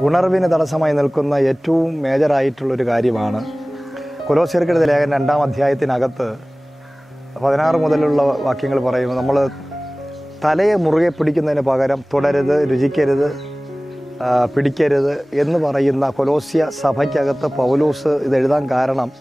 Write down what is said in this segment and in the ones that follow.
ഉണർവിന് തടസ്സമായി നിൽക്കുന്ന ഏറ്റവും മേജറായിട്ടുള്ളൊരു കാര്യമാണ് കൊലോസിയർക്കെടുത്ത ലേഖൻ രണ്ടാം അധ്യായത്തിനകത്ത് പതിനാറ് മുതലുള്ള വാക്യങ്ങൾ പറയുമ്പോൾ നമ്മൾ തലയെ മുറുകെ പിടിക്കുന്നതിന് പകരം തുടരുത് രുചിക്കരുത് പിടിക്കരുത് എന്ന് പറയുന്ന കൊലോസ്യ സഭയ്ക്കകത്ത് പൗലോസ് ഇത് എഴുതാൻ കാരണം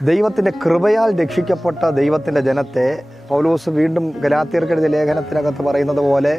ദൈവത്തിന്റെ കൃപയാൽ രക്ഷിക്കപ്പെട്ട ദൈവത്തിന്റെ ജനത്തെ പൗലോസ് വീണ്ടും ഗലാത്തിയർക്കെഴുതിയ ലേഖനത്തിനകത്ത് പറയുന്നത് പോലെ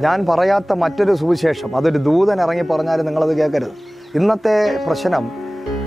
ഞാൻ പറയാത്ത മറ്റൊരു സുവിശേഷം. അതൊരു ദൂതൻ ഇറങ്ങി പറഞ്ഞാലും നിങ്ങളത് കേൾക്കരുത്. ഇന്നത്തെ പ്രശ്നം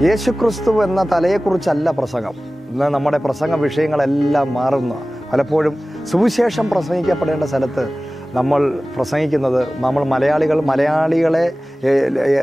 യേശുക്രിസ്തു എന്ന തലയെക്കുറിച്ചല്ല പ്രസംഗം. ഇന്ന് നമ്മുടെ പ്രസംഗ വിഷയങ്ങളെല്ലാം മാറുന്ന പലപ്പോഴും സുവിശേഷം പ്രസംഗിക്കപ്പെടേണ്ട സ്ഥലത്ത് നമ്മൾ പ്രസംഗിക്കുന്നത് നമ്മൾ മലയാളികൾ മലയാളികളെ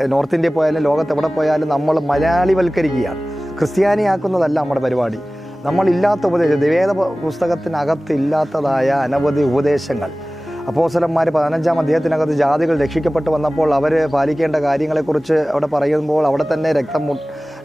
നോർത്ത് ഇന്ത്യ പോയാലും ലോകത്ത് എവിടെ പോയാലും നമ്മൾ മലയാളിവൽക്കരിക്കുകയാണ്. ക്രിസ്ത്യാനിയാക്കുന്നതല്ല നമ്മുടെ പരിപാടി. നമ്മളില്ലാത്ത ഉപദേശം വേദ പുസ്തകത്തിനകത്തില്ലാത്തതായ അനവധി ഉപദേശങ്ങൾ. അപ്പോസലന്മാർ പതിനഞ്ചാം അദ്ദേഹത്തിനകത്ത് ജാതികൾ രക്ഷിക്കപ്പെട്ട് വന്നപ്പോൾ അവർ പാലിക്കേണ്ട കാര്യങ്ങളെക്കുറിച്ച് അവിടെ പറയുമ്പോൾ അവിടെ തന്നെ രക്തം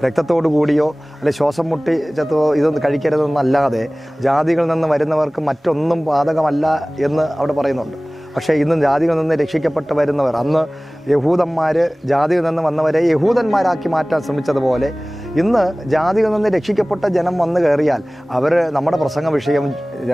രക്തത്തോടു കൂടിയോ അല്ലെ ശ്വാസം മുട്ടി ചത്തോ ഇതൊന്നും കഴിക്കരുതെന്നല്ലാതെ ജാതികളിൽ നിന്ന് വരുന്നവർക്ക് മറ്റൊന്നും പാതകമല്ല എന്ന് അവിടെ പറയുന്നുണ്ട്. പക്ഷേ ഇന്ന് ജാതികളിൽ നിന്ന് രക്ഷിക്കപ്പെട്ട് വരുന്നവർ അന്ന് യഹൂദന്മാർ ജാതിയിൽ നിന്ന് വന്നവരെ യഹൂദന്മാരാക്കി മാറ്റാൻ ശ്രമിച്ചതുപോലെ ഇന്ന് ജാതികളിൽ നിന്ന് രക്ഷിക്കപ്പെട്ട ജനം വന്നു കയറിയാൽ അവർ നമ്മുടെ പ്രസംഗ വിഷയം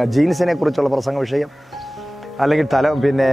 ജീൻസിനെ കുറിച്ചുള്ള പ്രസംഗ വിഷയം അല്ലെങ്കിൽ തല പിന്നെ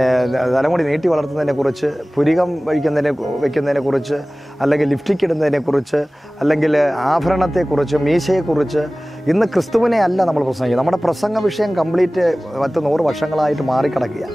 തലമുടി നീട്ടി വളർത്തുന്നതിനെ കുറിച്ച് പുരികം വയ്ക്കുന്നതിനെ കുറിച്ച് അല്ലെങ്കിൽ ലിഫ്റ്റിക് ഇടുന്നതിനെ കുറിച്ച് അല്ലെങ്കിൽ ആഭരണത്തെക്കുറിച്ച് മീശയെക്കുറിച്ച് ഇന്ന് ക്രിസ്തുവിനെ അല്ല നമ്മൾ പ്രസംഗിക്കുക നമ്മുടെ പ്രസംഗ വിഷയം കംപ്ലീറ്റ് പത്ത് നൂറ് വർഷങ്ങളായിട്ട് മാറിക്കിടക്കുക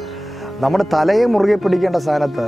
നമ്മുടെ തലയെ മുറുകെ പിടിക്കേണ്ട സ്ഥാനത്ത്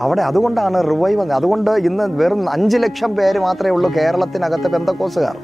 അവിടെ അതുകൊണ്ടാണ് റിവൈവ് അതുകൊണ്ട് ഇന്ന് വെറും അഞ്ച് ലക്ഷം പേര് മാത്രമേ ഉള്ളൂ കേരളത്തിനകത്ത് ബന്ധക്കോസുകാർ.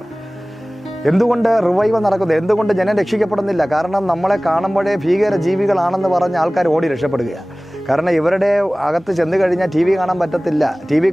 എന്തുകൊണ്ട് റിവൈവ് നടക്കുന്നത് എന്തുകൊണ്ട് ജനം രക്ഷിക്കപ്പെടുന്നില്ല? കാരണം നമ്മളെ കാണുമ്പോഴേ ഭീകര ജീവികളാണെന്ന് പറഞ്ഞ് ആൾക്കാർ ഓടി രക്ഷപ്പെടുകയാണ് കാരണം ഇവരുടെ അകത്ത് ചെന്ന് കഴിഞ്ഞാൽ ടി വി കാണാൻ പറ്റത്തില്ല. ടി വി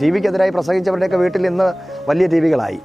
ടി വിക്കെതിരായി പ്രസംഗിച്ചവരുടെയൊക്കെ വീട്ടിൽ ഇന്ന് വലിയ ടി വികളായി.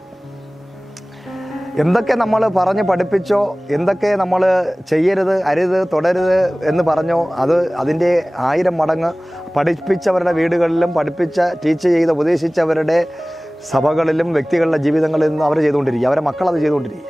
എന്തൊക്കെ നമ്മൾ പറഞ്ഞ് പഠിപ്പിച്ചോ എന്തൊക്കെ നമ്മൾ ചെയ്യരുത് അരുത് തുടരുത് എന്ന് പറഞ്ഞോ അത് അതിന്റെ ആയിരം മടങ്ങ് പഠിപ്പിച്ചവരുടെ വീടുകളിലും പഠിപ്പിച്ച ടീച്ച് ചെയ്ത് ഉപദേശിച്ചവരുടെ സഭകളിലും വ്യക്തികളുടെ ജീവിതങ്ങളിൽ നിന്നും അവർ ചെയ്തുകൊണ്ടിരിക്കുക. അവരെ മക്കൾ അത് ചെയ്തുകൊണ്ടിരിക്കുക.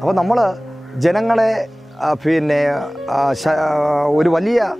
അപ്പോൾ നമ്മൾ ജനങ്ങളെ പിന്നെ ഒരു വലിയ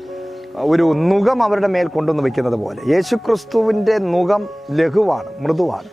ഒരു നുഖം അവരുടെ മേൽ കൊണ്ടുവന്ന് വയ്ക്കുന്നത് പോലെ. യേശുക്രിസ്തുവിന്റെ നുഖം ലഘുവാണ് മൃദുവാണ്.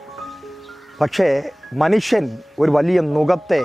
പക്ഷേ മനുഷ്യൻ ഒരു വലിയ നുഖത്തെ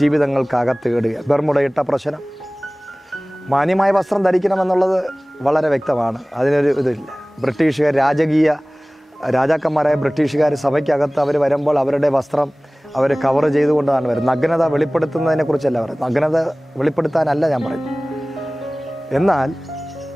ജീവിതങ്ങൾക്കകത്ത് ഇടുക. ബർമുടയിട്ട പ്രശ്നം. മാന്യമായ വസ്ത്രം ധരിക്കണമെന്നുള്ളത് വളരെ വ്യക്തമാണ്. അതിനൊരു ഇതില്ല. ബ്രിട്ടീഷുകാർ രാജകീയ രാജാക്കന്മാരായ ബ്രിട്ടീഷുകാർ സഭയ്ക്കകത്ത് അവർ വരുമ്പോൾ അവരുടെ വസ്ത്രം അവർ കവർ ചെയ്തുകൊണ്ടാണ് വരുന്നത്. നഗ്നത വെളിപ്പെടുത്തുന്നതിനെ കുറിച്ചല്ല പറയുന്നത്. നഗ്നത വെളിപ്പെടുത്താനല്ല ഞാൻ പറയുന്നത്. എന്നാൽ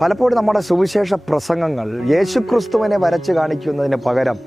പലപ്പോഴും നമ്മുടെ സുവിശേഷ പ്രസംഗങ്ങൾ യേശുക്രിസ്തുവിനെ വരച്ച് കാണിക്കുന്നതിന് പകരം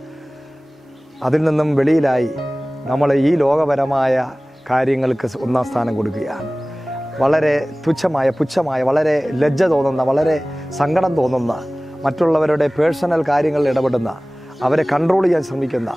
അതിൽ നിന്നും വെളിയിലായി നമ്മൾ ഈ ലോകപരമായ കാര്യങ്ങൾക്ക് ഒന്നാം സ്ഥാനം കൊടുക്കുകയാണ്. വളരെ തുച്ഛമായ പുച്ഛമായ വളരെ ലജ്ജ തോന്നുന്ന വളരെ സങ്കടം തോന്നുന്ന മറ്റുള്ളവരുടെ പേഴ്സണൽ കാര്യങ്ങളിൽ ഇടപെടുന്ന അവരെ കൺട്രോൾ ചെയ്യാൻ ശ്രമിക്കുന്ന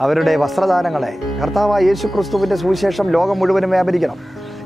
അവരുടെ വസ്ത്രധാരണങ്ങളെ കർത്താവായ യേശു ക്രിസ്തുവിന്റെ സുവിശേഷം ലോകം മുഴുവനും വ്യാപരിക്കണം.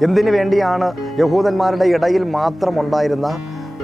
എന്തിനു വേണ്ടിയാണ് യഹൂദന്മാരുടെ ഇടയിൽ മാത്രം ഉണ്ടായിരുന്ന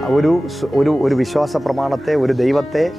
ഒരു ഒരു ഒരു വിശ്വാസ പ്രമാണത്തെ ഒരു ദൈവത്തെ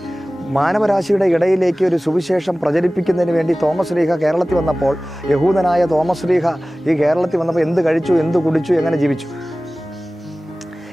മാനവരാശിയുടെ ഇടയിലേക്ക് ഒരു സുവിശേഷം പ്രചരിപ്പിക്കുന്നതിന് വേണ്ടി തോമസ് ലീഹ കേരളത്തിൽ വന്നപ്പോൾ യഹൂദനായ തോമസ് ലീഹ ഈ കേരളത്തിൽ വന്നപ്പോൾ എന്ത് കഴിച്ചു എന്ത് കുടിച്ചു എങ്ങനെ ജീവിച്ചു?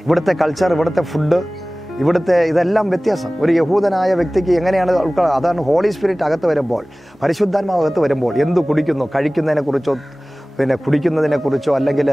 ഇവിടുത്തെ കൾച്ചർ ഇവിടുത്തെ ഫുഡ് ഇവിടുത്തെ ഇതെല്ലാം വ്യത്യാസം. ഒരു യഹൂദനായ വ്യക്തിക്ക് എങ്ങനെയാണ് ഉൾക്കൊള്ളുക അതാണ് ഹോളി സ്പിരിറ്റ് അകത്ത് വരുമ്പോൾ പരിശുദ്ധാത്മാവ് അകത്ത് വരുമ്പോൾ എന്ത് കുടിക്കുന്നു? കഴിക്കുന്നതിനെക്കുറിച്ചോ പിന്നെ കുടിക്കുന്നതിനെക്കുറിച്ചോ അല്ലെങ്കിൽ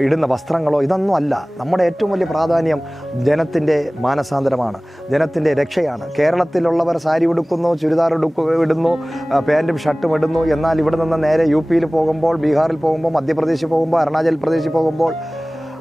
ഇടുന്ന വസ്ത്രങ്ങളോ ഇതൊന്നും അല്ല. നമ്മുടെ ഏറ്റവും വലിയ പ്രാധാന്യം ജനത്തിന്റെ മാനസാന്തരമാണ്. ജനത്തിന്റെ രക്ഷയാണ്. കേരളത്തിലുള്ളവർ സാരി ഉടുക്കുന്നു ചുരിദാർ ഉടുക്കു ഇടുന്നു പാന്റും ഷർട്ടും ഇടുന്നു. എന്നാൽ ഇവിടെ നിന്ന് നേരെ യു പിയിൽ പോകുമ്പോൾ ബീഹാറിൽ പോകുമ്പോൾ മധ്യപ്രദേശിൽ പോകുമ്പോൾ അരുണാചൽ പ്രദേശിൽ പോകുമ്പോൾ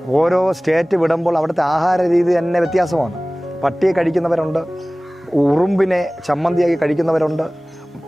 ഓരോ സ്റ്റേറ്റ് വിടുമ്പോൾ അവിടുത്തെ ആഹാര രീതി തന്നെ വ്യത്യാസമാണ്. പട്ടിയെ കഴിക്കുന്നവരുണ്ട് ഉറുമ്പിനെ ചമ്മന്തിയാക്കി കഴിക്കുന്നവരുണ്ട്.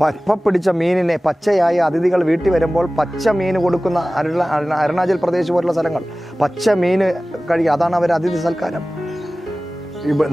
പപ്പ പിടിച്ച മീനിനെ പച്ചയായ അതിഥികൾ വീട്ടിൽ വരുമ്പോൾ പച്ച മീൻ കൊടുക്കുന്ന അരുണ അരുണ- അരുണാചൽ പ്രദേശ് പോലുള്ള സ്ഥലങ്ങൾ. പച്ച മീൻ കഴിക്കുക അതാണ് അവർ അതിഥി സൽക്കാരം.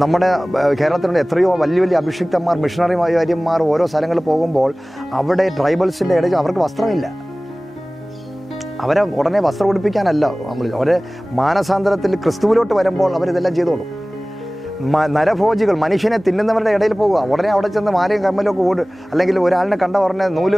നമ്മുടെ കേരളത്തിലുണ്ട് എത്രയോ വലിയ വലിയ അഭിഷിക്തന്മാർ മിഷണറി കാര്യന്മാർ ഓരോ സ്ഥലങ്ങളിൽ പോകുമ്പോൾ അവിടെ ട്രൈബൽസിന്റെ ഇടയിൽ അവർക്ക് വസ്ത്രമില്ല. അവരെ ഉടനെ വസ്ത്രം ഉടുപ്പിക്കാനല്ല നമ്മൾ അവരെ മാനസാന്തരത്തിൽ ക്രിസ്തുവിലോട്ട് വരുമ്പോൾ അവരിതെല്ലാം ചെയ്തോളും. നരഭോജികൾ മനുഷ്യനെ തിന്നുന്നവരുടെ ഇടയിൽ പോകുക. ഉടനെ അവിടെ ചെന്ന് മാലയും കമ്മലൊക്കെ ഓട് അല്ലെങ്കിൽ ഒരാളിനെ കണ്ട ഉടനെ നൂൽ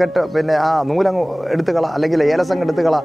കെട്ട് പിന്നെ ആ നൂലങ്ങ് എടുത്തുകള അല്ലെങ്കിൽ ഏലസങ്ങ് എടുത്തുകള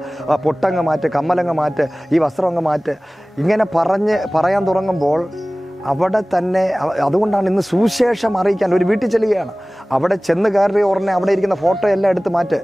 പൊട്ടങ്ങ് മാറ്റ് കമ്മലങ്ങ് മാറ്റ് ഈ വസ്ത്രമങ്ങ് മാറ്റ്. ഇങ്ങനെ പറഞ്ഞ് പറയാൻ തുടങ്ങുമ്പോൾ അവിടെ തന്നെ അതുകൊണ്ടാണ് ഇന്ന് സുവിശേഷം അറിയിക്കാൻ. ഒരു വീട്ടിൽ ചെല്ലുകയാണ്. അവിടെ ചെന്ന് കയറിയ ഉടനെ അവിടെ ഇരിക്കുന്ന ഫോട്ടോ എല്ലാം എടുത്ത് മാറ്റ്.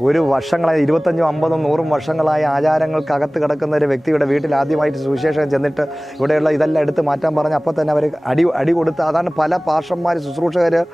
ഒരു വർഷങ്ങളായി ഇരുപത്തഞ്ചും അമ്പതും നൂറും വർഷങ്ങളായ ആചാരങ്ങൾക്കകത്ത് കിടക്കുന്ന ഒരു വ്യക്തിയുടെ വീട്ടിൽ ആദ്യമായിട്ട് സുവിശേഷം ചെന്നിട്ട് ഇവിടെയുള്ള ഇതെല്ലാം എടുത്ത് മാറ്റാൻ പറഞ്ഞ് അപ്പോൾ തന്നെ അവർ അടി അടി കൊടുത്ത് അതാണ് പല പാർഷന്മാർ ശുശ്രൂഷകർ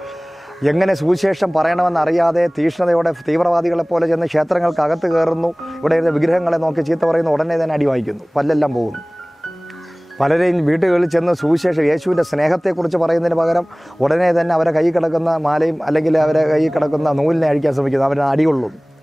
എങ്ങനെ സുവിശേഷം പറയണമെന്ന് അറിയാതെ തീക്ഷ്ണതയോടെ തീവ്രവാദികളെ പോലെ ചെന്ന് ക്ഷേത്രങ്ങൾക്കകത്ത് കയറുന്നു. ഇവിടെ വിഗ്രഹങ്ങളെ നോക്കി ചീത്ത പറയുന്നു. ഉടനെ തന്നെ അടി വാങ്ങിക്കുന്നു. പല്ലെല്ലാം പോകുന്നു. പലരെയും വീടുകളിൽ ചെന്ന് സുവിശേഷം യേശുവിന്റെ സ്നേഹത്തെക്കുറിച്ച് പറയുന്നതിന് പകരം ഉടനെ തന്നെ അവരെ കൈ കിടക്കുന്ന മാലയും അല്ലെങ്കിൽ അവരെ കൈ കിടക്കുന്ന നൂലിനെ അഴിക്കാൻ ശ്രമിക്കുന്നു. അവരെ അടികൊള്ളുന്നു.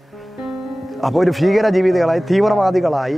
അപ്പോൾ ഒരു ഭീകര ജീവിതകളായി തീവ്രവാദികളായി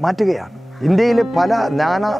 മാറ്റുകയാണ്. ഇന്ത്യയിൽ പല നാനാ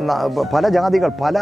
പല ജാതികൾ പല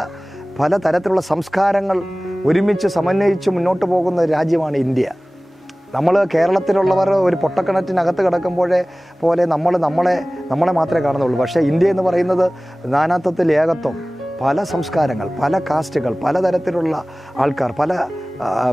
പല തരത്തിലുള്ള സംസ്കാരങ്ങൾ ഒരുമിച്ച് സമന്വയിച്ച് മുന്നോട്ട് പോകുന്ന രാജ്യമാണ് ഇന്ത്യ. നമ്മൾ കേരളത്തിലുള്ളവർ ഒരു പൊട്ടക്കിണറ്റിനകത്ത് കിടക്കുമ്പോഴേ പോലെ നമ്മൾ നമ്മളെ നമ്മളെ മാത്രമേ കാണുന്നുള്ളൂ. പക്ഷേ ഇന്ത്യ എന്ന് പറയുന്നത് നാനാത്വത്തിൽ ഏകത്വം. പല സംസ്കാരങ്ങൾ പല കാസ്റ്റുകൾ പലതരത്തിലുള്ള ആൾക്കാർ പല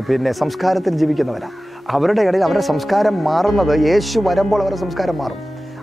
പിന്നെ സംസ്കാരത്തിൽ ജീവിക്കുന്നവരാണ് അവരുടെ ഇടയിൽ അവരുടെ സംസ്കാരം മാറുന്നത് യേശു വരുമ്പോൾ അവരുടെ സംസ്കാരം മാറും.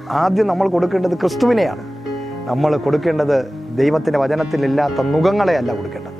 ആദ്യം നമ്മൾ കൊടുക്കേണ്ടത് ക്രിസ്തുവിനെയാണ്. നമ്മൾ കൊടുക്കേണ്ടത് ദൈവത്തിന്റെ വചനത്തിലില്ലാത്ത നുഖങ്ങളെയല്ല കൊടുക്കേണ്ടത്.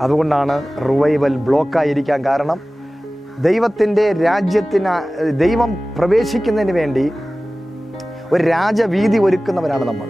അതുകൊണ്ടാണ് റിവൈവൽ ബ്ലോക്കായിരിക്കാൻ കാരണം ദൈവത്തിന്റെ രാജ്യത്തിന് ദൈവം പ്രവേശിക്കുന്നതിന് വേണ്ടി ഒരു രാജവീതി ഒരുക്കുന്നവരാണ് നമ്മൾ.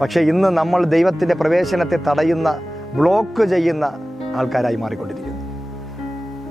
പക്ഷേ ഇന്ന് നമ്മൾ ദൈവത്തിന്റെ പ്രവേശനത്തെ തടയുന്ന ബ്ലോക്ക് ചെയ്യുന്ന ആൾക്കാരായി മാറിക്കൊണ്ടിരിക്കുന്നു.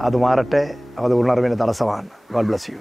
അത് മാറട്ടെ. അത് ഉണർവിന് തടസ്സമാണ്. God bless you